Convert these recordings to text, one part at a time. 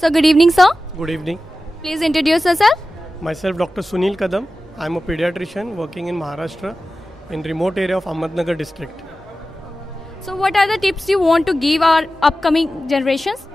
So good evening, sir. Good evening. Please introduce yourself. Myself, Dr. Sunil Kadam. I'm a pediatrician working in Maharashtra in remote area of Ahmednagar district. So what are the tips you want to give our upcoming generations?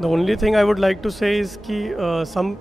The only thing I would like to say is that uh, some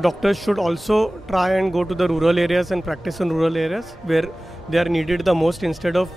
doctors should also try and go to the rural areas and practice in rural areas where they are needed the most instead of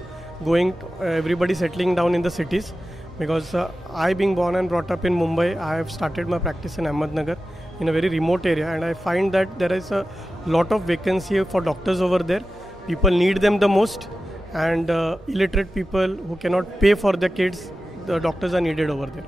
going uh, everybody settling down in the cities. Because uh, I being born and brought up in Mumbai I have started my practice in Ahmednagar in a very remote area. And I find that there is a lot of vacancy for doctors over there. People need them the most. And uh, illiterate people who cannot pay for their kids the doctors are needed over there.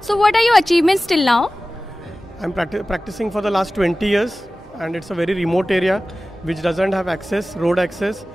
So, what are your achievements till now? I'm practi- practicing for the last 20 years, and it's a very remote area which doesn't have access, road access.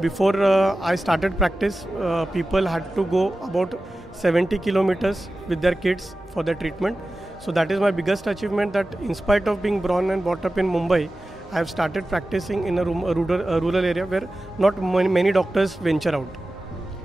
Before uh, I started practice, uh, people had to go about 70 kilometers with their kids for their treatment. So that is my biggest achievement. That in spite of being born and brought up in Mumbai, I have started practicing in a, room, a rural, a rural area where not many, many doctors venture out.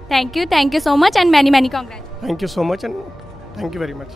Thank you, thank you so much, and many, many congrats. Thank you so much, and thank you very much.